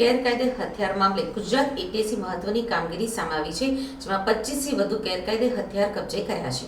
ગેરકાયદે હથિયાર મામલે ગુજરાત એટીએસી મહત્વની કામગીરી સામે આવી છે, જેમાં પચીસથી વધુ ગેરકાયદે હથિયાર કબજે કર્યા છે.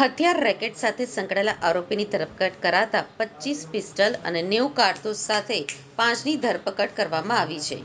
હથિયાર રેકેટ સાથે સંકળાયેલા આરોપીની ધરપકડ કરાતા પચીસ પિસ્ટલ અને નેવું કારતૂસ સાથે પાંચની ધરપકડ કરવામાં આવી છે,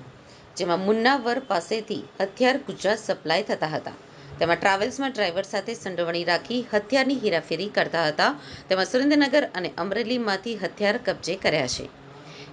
જેમાં મુન્નાવર પાસેથી હથિયાર ગુજરાત સપ્લાય થતા હતા. તેમાં ટ્રાવેલ્સમાં ડ્રાઈવર સાથે સંડોવણી રાખી હથિયારની હેરાફેરી કરતા હતા. તેમાં સુરેન્દ્રનગર અને અમરેલીમાંથી હથિયાર કબજે કર્યા છે.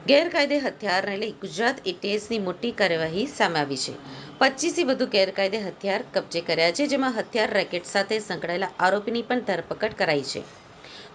ગેરકાયદે હથિયારને લઈ ગુજરાત એટીએસની મોટી કાર્યવાહી સામે આવી છે. પચીસથી વધુ ગેરકાયદે હથિયાર કબજે કર્યા છે, જેમાં હથિયાર રેકેટ સાથે સંકળાયેલા આરોપીની પણ ધરપકડ કરાઈ છે.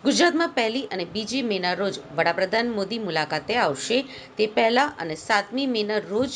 ગુજરાતમાં પહેલી અને બીજી મેના રોજ વડાપ્રધાન મોદી મુલાકાતે આવશે. તે પહેલાં અને સાતમી મેના રોજ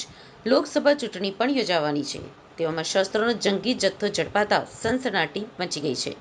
લોકસભા ચૂંટણી પણ યોજાવાની છે. તેવામાં શસ્ત્રોનો જંગી જથ્થો ઝડપાતા સનસનાટી મચી ગઈ છે.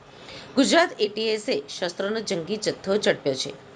ગુજરાત એટીએસે શસ્ત્રોનો જંગી જથ્થો ઝડપ્યો છે.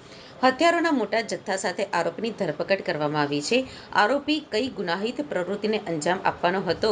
હથિયારોના મોટા જથ્થા સાથે આરોપીની ધરપકડ કરવામાં આવી છે. આરોપી કઈ ગુનાહિત પ્રવૃત્તિને અંજામ આપવાનો હતો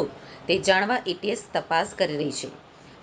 તે જાણવા એટીએસ તપાસ કરી રહી છે.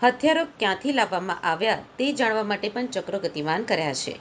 હથિયારો ક્યાંથી લાવવામાં આવ્યા તે જાણવા માટે પણ ચક્રો ગતિમાન કર્યા છે.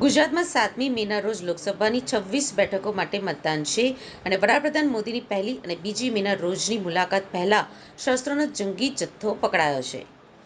ગુજરાતમાં સાતમી મેના રોજ લોકસભાની છવ્વીસ બેઠકો માટે મતદાન છે અને વડાપ્રધાન મોદીની પહેલી અને બીજી મેના રોજની મુલાકાત પહેલાં શસ્ત્રોનો જંગી જથ્થો પકડાયો છે.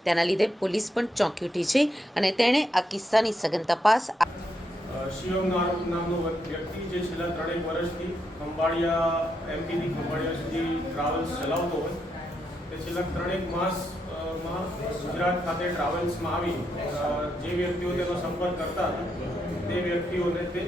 તેના લીધે પોલીસ પણ ચોંકી ઉઠી છે અને તેણે આ કિસ્સાની સઘન તપાસ શિવમ નામનો વ્યક્તિ જે છેલ્લા ત્રણેક વર્ષથી ખંભાળિયા એમપીથી ખંભાળિયા સુધી ટ્રાવેલ્સ ચલાવતો હોય, તે છેલ્લા ત્રણેક માસમાં ગુજરાત ખાતે ટ્રાવેલ્સમાં આવી જે વ્યક્તિઓ તેનો સંપર્ક કરતા હતા, તે વ્યક્તિઓને તે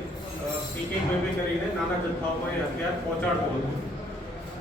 પીકે એક એક બે બે કરીને નાના જથ્થાઓમાં એ હથિયાર પહોંચાડતો હતો.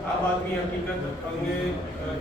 આ વાતની હકીકત અંગે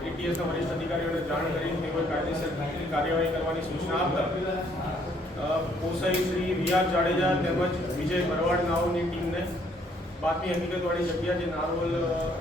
એટીએસના વરિષ્ઠ અધિકારીઓને જાણ કરી તેમજ કાયદેસર કાર્યવાહી કરવાની સૂચના આપતા અ, પોસાઈ શ્રી રિયા જાડેજા તેમજ વિજય ભરવાડ નાઓની ટીમને બાતમી હકીકતવાળી જગ્યા જે નારોલ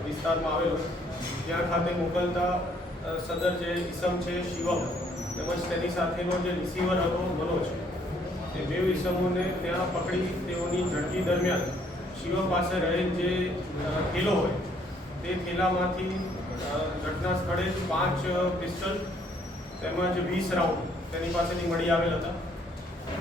વિસ્તારમાં આવેલો ત્યાં ખાતે મોકલતા સદર જે ઈસમ છે શિવમ તેમજ તેની સાથેનો જે રિસીવર હતો મનોજ તે બે ઈસમોને ત્યાં પકડી તેઓની ઝડપી દરમિયાન શિવમ પાસે રહેલ જે થેલો હોય તે થેલામાંથી ઘટના સ્થળે પાંચ પિસ્ટલ તેમજ વીસ રાઉન્ડ તેની પાસેથી મળી આવેલ હતા.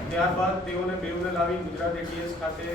ત્યારબાદ તેઓને બેઉને લાવી ગુજરાત એટીએસ ખાતે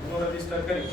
ગુનો રજિસ્ટર કરી.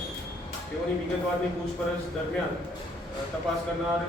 તેઓની વિગતવારની પૂછપરછ દરમિયાન તપાસ કરનાર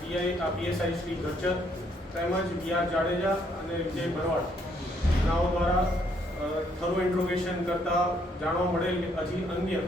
પીઆઈ આ પીએસઆઈ શ્રી ગચ્છર તેમજ વી આર જાડેજા અને વિજય ભરવાડ નાઓ દ્વારા થરો ઇન્ટ્રોગેશન કરતા જાણવા મળેલ હજી અન્ય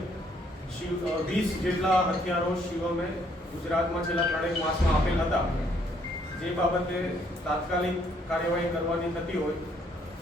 શિવ વીસ જેટલા હથિયારો શિવમે ગુજરાતમાં છેલ્લા ત્રણેક માસમાં આપેલ હતા. જે બાબતે તાત્કાલિક કાર્યવાહી કરવાની થતી હોય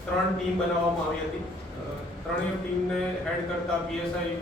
ત્રણ ટીમ બનાવવામાં આવી હતી. ત્રણેય ટીમને હેડ કરતા પીએસઆઈ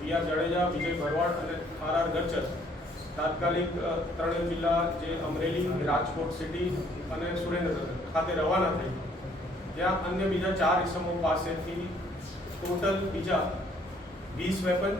પિયા જાડેજા, વિજય ભરવાડ અને આર આર ગચ્ચર તાત્કાલિક ત્રણેય જિલ્લા જે અમરેલી, રાજકોટ સિટી અને સુરેન્દ્રનગર ખાતે રવાના થઈ. જ્યાં અન્ય બીજા ચાર ઇસમો પાસેથી ટોટલ બીજા વીસ વેપન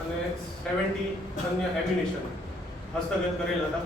અને સેવન્ટી અન્ય એમ્યુનેશન હસ્તગત કરેલ હતા.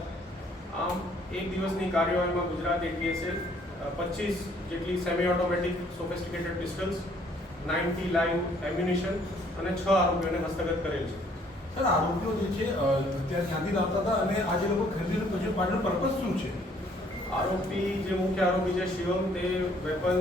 આમ, એક દિવસની કાર્યવાહીમાં ગુજરાત એટીએસે પચીસ જેટલી semi automatic sophisticated pistols ninety nine ammunition અને છ આરોપીઓને હસ્તગત કરેલ છે. સર આરોપીઓ જે છે અત્યારે ક્યાંથી લાવતા હતા અને આજે લોકો ખરીદીને પછી પાડવાનો પર્પઝ શું છે? આરોપી જે મુખ્ય આરોપી છે શિવમ તે વેપન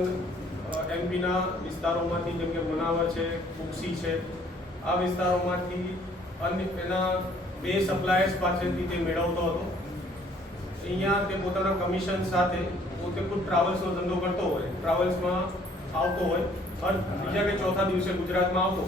એમપીના વિસ્તારોમાંથી જેમ કે મનાવર છે કુક્ષી છે આ વિસ્તારોમાંથી અન્ય એના બે સપ્લાયર્સ પાસેથી તે મેળવતો હતો. અહીંયા તે પોતાના કમિશન સાથે પોતે ખુદ ટ્રાવેલ્સનો ધંધો કરતો હોય ટ્રાવેલ્સમાં આવતો હોય હર બીજા કે ચોથા દિવસે ગુજરાતમાં આવતો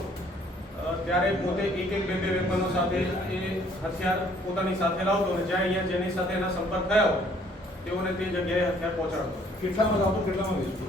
ત્યારે પોતે એક એક બે બે વેપનો સાથે એ હથિયાર પોતાની સાથે લાવતો અને જ્યાં અહીંયા જેની સાથે એના સંપર્ક થયા તેઓને તે જગ્યાએ હથિયાર પહોંચાડતો કેટલામાં લાવતો કેટલામાં વેચતો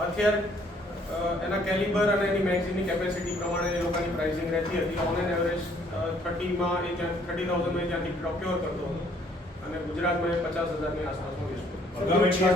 હથિયાર એના કેલિબર અને એની મેગઝીનની કેપેસિટી પ્રમાણે એ લોકોની પ્રાઇસિંગ રહેતી હતી. ઓન એન એવરેજ થર્ટીમાં એ ત્યાં થર્ટી થાઉઝન્ડમાં ત્યાંથી પ્રોક્યોર કરતો હતો. અને ગુજરાતમાં એ પચાસ હજારની આસપાસનો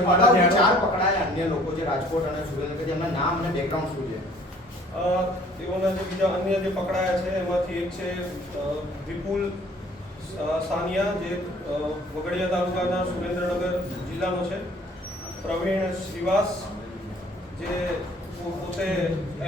પાડા ચાર પકડાયા અન્ય લોકો જે રાજકોટ અને સુરેન્દ્રનગર એમના નામ અને બેકગ્રાઉન્ડ શું છે? તેઓના જે બીજા અન્ય જે પકડાયા છે એમાંથી એક છે વિપુલ સાનિયા જે વગડિયા તાલુકાના સુરેન્દ્રનગર જિલ્લાનો છે. પ્રવીણ શ્રીવાસ જે પોતે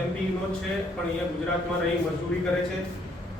એમપીનો છે પણ અહીંયા ગુજરાતમાં રહી મજૂરી કરે છે.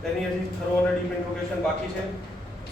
તેની હજી થરો અને ડીપ લોકેશન બાકી છે.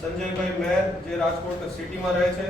સંજયભાઈ મેર જે રાજકોટ સિટીમાં રહે છે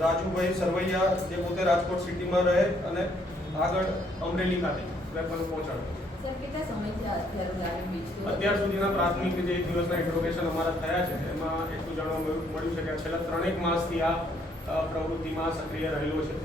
રાજુભાઈ સરવૈયા જે પોતે રાજકોટ સિટીમાં રહે અને આગળ અમરેલી ખાતે વેપન વેચતો અત્યાર સુધીના પ્રાથમિક જે એક દિવસના ઇન્ટ્રોગેશન અમારા થયા છે એમાં એટલું જાણવા મળ્યું છે કે છેલ્લા ત્રણેક માસથી આ પ્રવૃત્તિમાં સક્રિય રહેલો છે.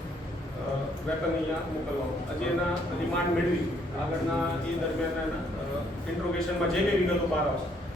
વેપન અહીંયા મોકલવામાં. હજી એના રિમાન્ડ મેળવી આગળના એ દરમિયાન એના ઇન્ટ્રોગેશનમાં જે કંઈ વિગતો બહાર આવશે.